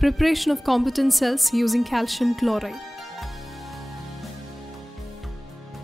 Preparation of competent cells using calcium chloride.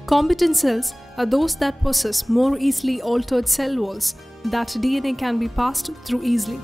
Competent cells are those that possess more easily altered cell walls that DNA can be passed through easily.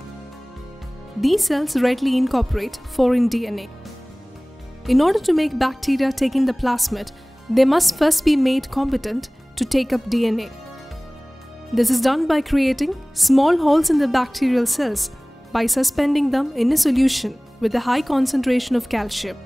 These cells readily incorporate foreign DNA. In order to make bacteria taking the plasmid, they must first be made competent to take up DNA. This is done by creating small holes in the bacterial cells by suspending them in a solution with a high concentration of calcium.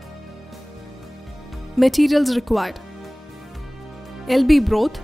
Materials required LB broth,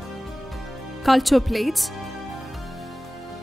culture plates,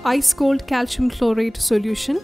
ice cold calcium chloride solution,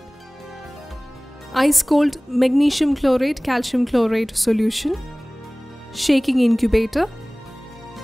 ice cold magnesium chloride calcium chloride solution, shaking incubator,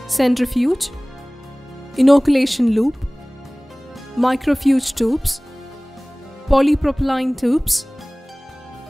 centrifuge, inoculation loop, microfuge tubes, polypropylene tubes,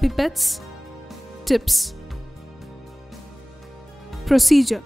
pipettes, tips. Procedure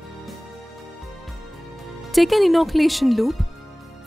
Take an inoculation loop,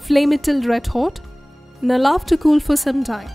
flame it till red hot, and allow to cool for some time.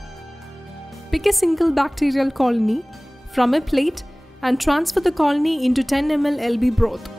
Pick a single bacterial colony from a plate and transfer the colony into 10 ml LB broth.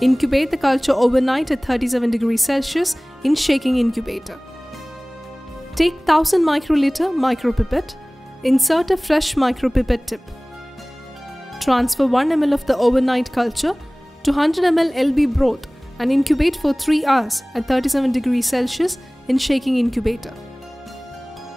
Incubate the culture overnight at 37 degrees Celsius in shaking incubator. Take 1000 microliter micropipette, insert a fresh micropipette tip. Transfer 1 ml of the overnight culture to 100 ml LB broth and incubate for 3 hours at 37 degrees Celsius in shaking incubator.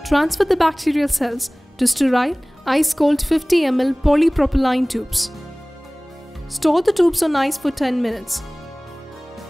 Transfer the bacterial cells to sterile ice cold 50 ml polypropylene tubes. Store the tubes on ice for 10 minutes.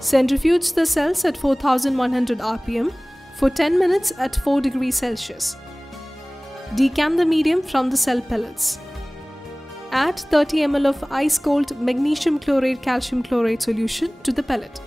Centrifuge the cells at 4100 rpm for 10 minutes at 4 degrees Celsius. Decant the medium from the cell pellets. Add 30 ml of ice cold magnesium chloride calcium chloride solution to the pellet.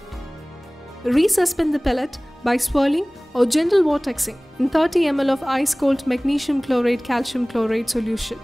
Resuspend the pellet by swirling or gentle vortexing in 30 ml of ice cold magnesium chloride calcium chloride solution.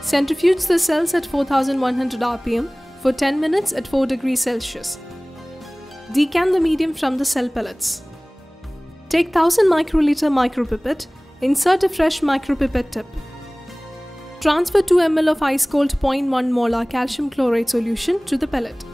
Centrifuge the cells at 4100 rpm for 10 minutes at 4 degrees Celsius. Decant the medium from the cell pellets. Take 1000 microliter micropipette, insert a fresh micropipette tip. Transfer 2 ml of ice cold 0.1 molar calcium chloride solution to the pellet.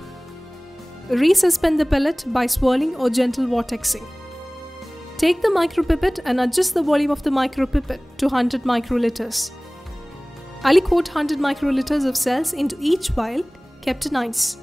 Resuspend the pellet by swirling or gentle vortexing. Take the micropipette and adjust the volume of the micropipette to 100 microliters. Aliquot 100 microliters of cells into each vial kept in ice.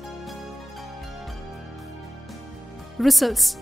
Results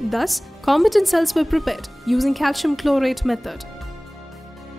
Thus, competent cells were prepared using calcium chlorate method.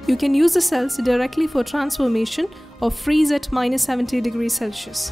You can use the cells directly for transformation or freeze at minus 70 degrees Celsius.